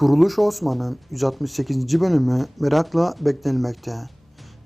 Kuruluş Osman'ın 168. bölümü merakla beklenilmekte.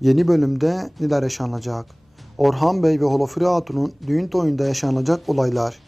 Yeni bölümde neler yaşanacak? Orhan Bey ve Holofiri Hatun'un düğün toyunda yaşanacak olaylar.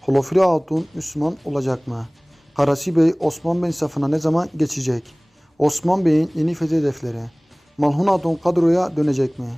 Holofiri Hatun Müslüman olacak mı? Karasi Bey Osman Bey safına ne zaman geçecek? Osman Bey'in yeni fethi hedefleri. Malhun Hatun kadroya dönecek mi?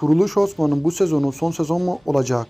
Kuruluş Osman'ın bu sezonu son sezon mu olacak?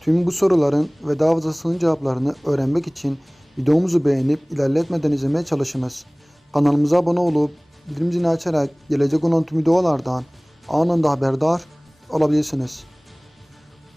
Tüm bu soruların ve daha fazlasının cevaplarını öğrenmek için videomuzu beğenip ilerletmeden izlemeye çalışınız. Kanalımıza abone olup bildirim zilini açarak gelecek olan tüm videolardan anında haberdar olabilirsiniz.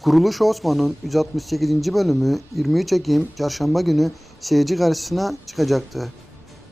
Kuruluş Osman'ın 168. bölümü 23 Ekim Çarşamba günü seyirci karşısına çıkacaktı.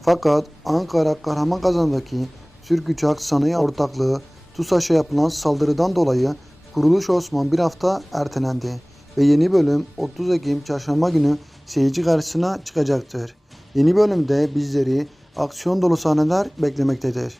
Fakat Ankara Kahramangazi'ndeki Türk Uçak Sanayi Ortaklığı TUSAŞ'a yapılan saldırıdan dolayı Kuruluş Osman bir hafta ertelendi ve yeni bölüm 30 Ekim Çarşamba günü seyirci karşısına çıkacaktır. Yeni bölümde bizleri aksiyon dolu sahneler beklemektedir.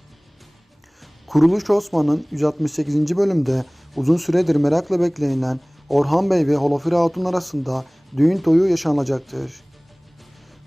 Kuruluş Osman'ın 168. bölümde uzun süredir merakla beklenilen Orhan Bey ve Holofiri Hatun arasında düğün toyu yaşanacaktır.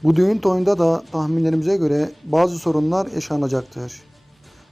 Bu düğün toyunda da tahminlerimize göre bazı sorunlar yaşanacaktır.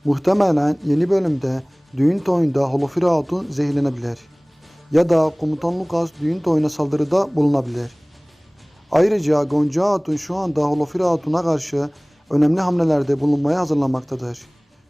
Muhtemelen yeni bölümde düğün toyunda Holofiri Hatun zehirlenebilir. Ya da Komutan Lukas düğün toyuna saldırıda bulunabilir. Ayrıca Gonca Hatun şu anda Holofiri Hatun'a karşı önemli hamlelerde bulunmaya hazırlanmaktadır.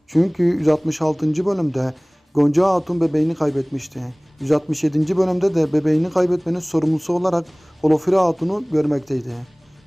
Çünkü 166. bölümde Gonca Hatun bebeğini kaybetmişti. 167. bölümde de bebeğini kaybetmenin sorumlusu olarak Holofiri Hatun'u görmekteydi.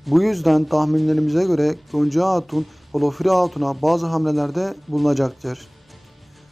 Bu yüzden tahminlerimize göre Gonca Hatun Holofiri Hatun'a bazı hamlelerde bulunacaktır.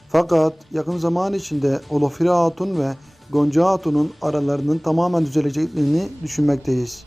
Fakat yakın zaman içinde Holofiri Hatun ve Gonca Hatun'un aralarının tamamen düzeleceklerini düşünmekteyiz.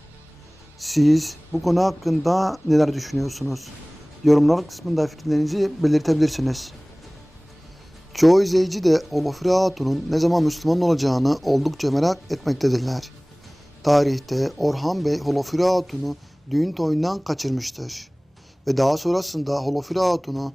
Siz bu konu hakkında neler düşünüyorsunuz? Yorumlar kısmında fikirlerinizi belirtebilirsiniz. Çoğu izleyici de Olofri Hatun'un ne zaman Müslüman olacağını oldukça merak etmektedirler. Tarihte Orhan Bey Holofiri Hatun'u düğün toyundan kaçırmıştır. Ve daha sonrasında Holofiri Hatun'u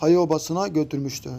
Kaya Obası'na götürmüştü.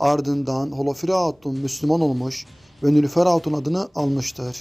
Ardından Holofiri Hatun Müslüman olmuş ve Nülüfer Hatun adını almıştır.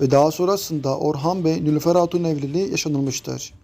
Ve daha sonrasında Orhan Bey Nülüfer Hatun evliliği yaşanılmıştır.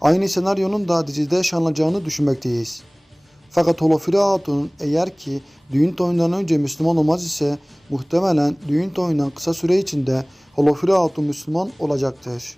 Aynı senaryonun da dizide yaşanacağını düşünmekteyiz. Fakat Holofiri Hatun eğer ki düğün toyundan önce Müslüman olmaz ise muhtemelen düğün toyundan kısa süre içinde Holofiri Hatun Müslüman olacaktır.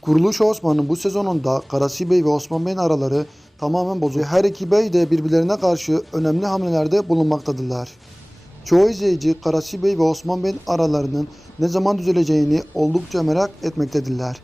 Kuruluş Osman'ın bu sezonunda Karasi Bey ve Osman Bey'in araları tamamen bozuldu. Her iki bey de birbirlerine karşı önemli hamlelerde bulunmaktadırlar. Çoğu izleyici Karasi Bey ve Osman Bey'in aralarının ne zaman düzeleceğini oldukça merak etmektedirler.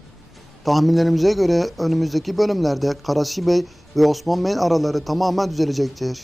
Tahminlerimize göre önümüzdeki bölümlerde Karasi Bey ve Osman Bey'in araları tamamen düzelecektir.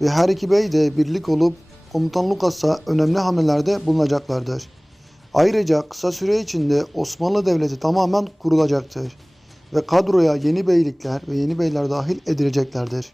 Ve her iki bey de birlik olup Komutan Lukas'a önemli hamlelerde bulunacaklardır. Ayrıca kısa süre içinde Osmanlı Devleti tamamen kurulacaktır ve kadroya yeni beylikler ve yeni beyler dahil edileceklerdir.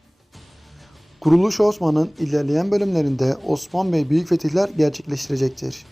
Kuruluş Osman'ın ilerleyen bölümlerinde Osman Bey büyük fetihler gerçekleştirecektir.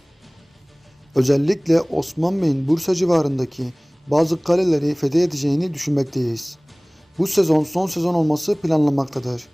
Özellikle Osman Bey'in Bursa civarındaki bazı kaleleri fethedeceğini düşünmekteyiz. Bu sezon son sezon olması planlanmaktadır.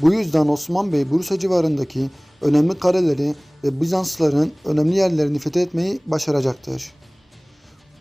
Bu yüzden Osman Bey Bursa civarındaki önemli kaleleri ve Bizansların önemli yerlerini fethetmeyi başaracaktır.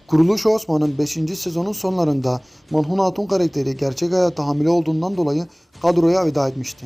Kuruluş Osman'ın 5. sezonun sonlarında Malhun Hatun karakteri gerçek hayatta hamile olduğundan dolayı kadroya veda etmişti.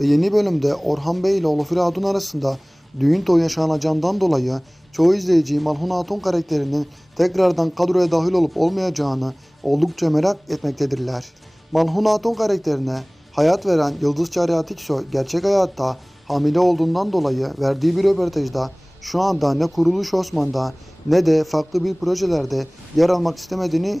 Ve yeni bölümde Orhan Bey ile Olafir Hatun arasında düğün toyu yaşanacağından dolayı çoğu izleyici Malhun Hatun karakterinin tekrardan kadroya dahil olup olmayacağını oldukça merak etmektedirler. Malhun Hatun karakterine hayat veren Yıldız Çağrı Atiksoy gerçek hayatta hamile olduğundan dolayı verdiği bir röportajda şu anda ne Kuruluş Osman'da ne de farklı bir projelerde yer almak istemediğini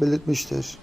belirtmiştir.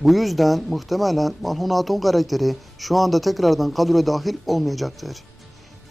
Bu yüzden muhtemelen Malhun Hatun karakteri şu anda tekrardan kadroya dahil olmayacaktır.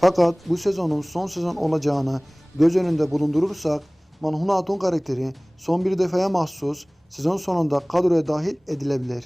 Fakat bu sezonun son sezon olacağını göz önünde bulundurursak Manhun Hatun karakteri son bir defaya mahsus sezon sonunda kadroya dahil edilebilir.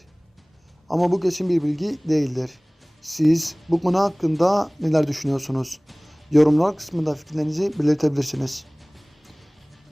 Ama bu kesin bir bilgi değildir. Siz bu konu hakkında neler düşünüyorsunuz? Yorumlar kısmında fikirlerinizi belirtebilirsiniz.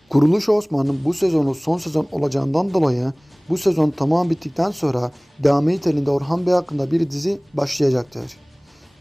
Kuruluş Osman'ın bu sezonu son sezon olacağından dolayı bu sezon tamam bittikten sonra devamı niteliğinde Orhan Bey hakkında bir dizi başlayacaktır.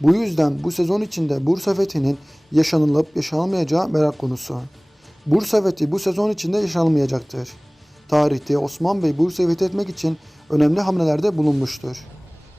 Bu yüzden bu sezon içinde Bursa Fethi'nin yaşanılıp yaşanılmayacağı merak konusu. Bursa Fethi bu sezon içinde yaşanılmayacaktır. tarihte Osman Bey Bursa'yı fethetmek için önemli hamlelerde bulunmuştur.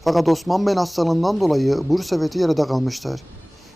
Fakat Osman Bey'in hastalığından dolayı Bursa fethi yarıda kalmıştır.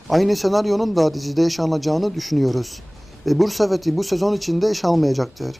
Aynı senaryonun da dizide yaşanacağını düşünüyoruz. Ve Bursa fethi bu sezon içinde yaşanmayacaktır.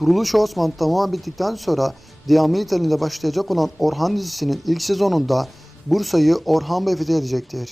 Kuruluş Osman tamamen bittikten sonra devamlı niteliğinde başlayacak olan Orhan dizisinin ilk sezonunda Bursa'yı Orhan Bey fethedecektir.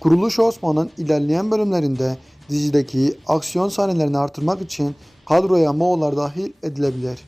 Kuruluş Osman'ın ilerleyen bölümlerinde dizideki aksiyon sahnelerini artırmak için kadroya Moğollar dahil edilebilir.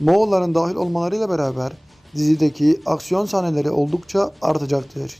Moğolların dahil olmalarıyla beraber dizideki aksiyon sahneleri oldukça artacaktır.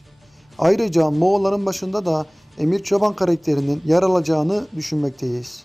Ayrıca Moğolların başında da Emir Çoban karakterinin yer alacağını düşünmekteyiz.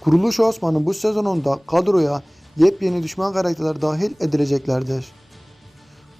Kuruluş Osman'ın bu sezonunda kadroya yepyeni düşman karakterler dahil edileceklerdir.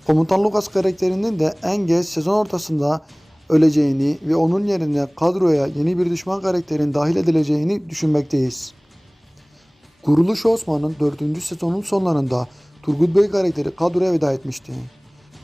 Komutan Lucas karakterinin de en geç sezon ortasında öleceğini ve onun yerine kadroya yeni bir düşman karakterin dahil edileceğini düşünmekteyiz. Kuruluş Osman'ın 4. sezonun sonlarında Turgut Bey karakteri kadroya veda etmişti.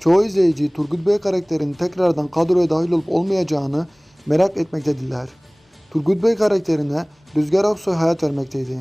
Çoğu izleyici Turgut Bey karakterinin tekrardan kadroya dahil olup olmayacağını merak etmektedirler. Turgut Bey karakterine Rüzgar Aksoy hayat vermekteydi.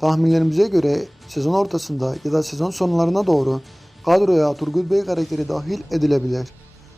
Tahminlerimize göre sezon ortasında ya da sezon sonlarına doğru kadroya Turgut Bey karakteri dahil edilebilir.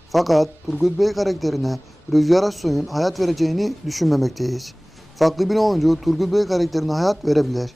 Fakat Turgut Bey karakterine Rüzgar Aksoy'un hayat vereceğini düşünmemekteyiz. Farklı bir oyuncu Turgut Bey karakterine hayat verebilir.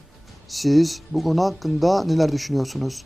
Siz bu konu hakkında neler düşünüyorsunuz?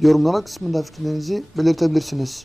Yorumlar kısmında fikirlerinizi belirtebilirsiniz.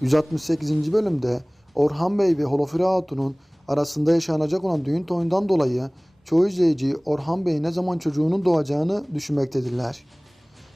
168. bölümde Orhan Bey ve Holofire Hatun'un arasında yaşanacak olan düğün toyundan dolayı çoğu izleyici Orhan Bey'in ne zaman çocuğunun doğacağını düşünmektedirler.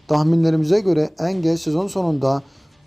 Tahminlerimize göre en geç sezon sonunda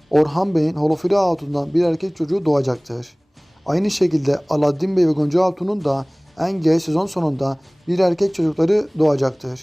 Orhan Bey'in Holofire Hatun'dan bir erkek çocuğu doğacaktır. Aynı şekilde Aladdin Bey ve Gonca Hatun'un da en geç sezon sonunda bir erkek çocukları doğacaktır.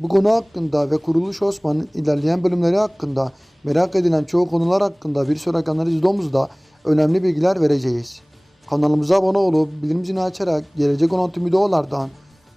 Bu konu hakkında ve Kuruluş Osman'ın ilerleyen bölümleri hakkında merak edilen çoğu konular hakkında bir sonraki analiz videomuzda önemli bilgiler vereceğiz. Kanalımıza abone olup bildirim zilini açarak gelecek olan tüm videolardan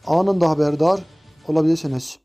anında haberdar olabilirsiniz.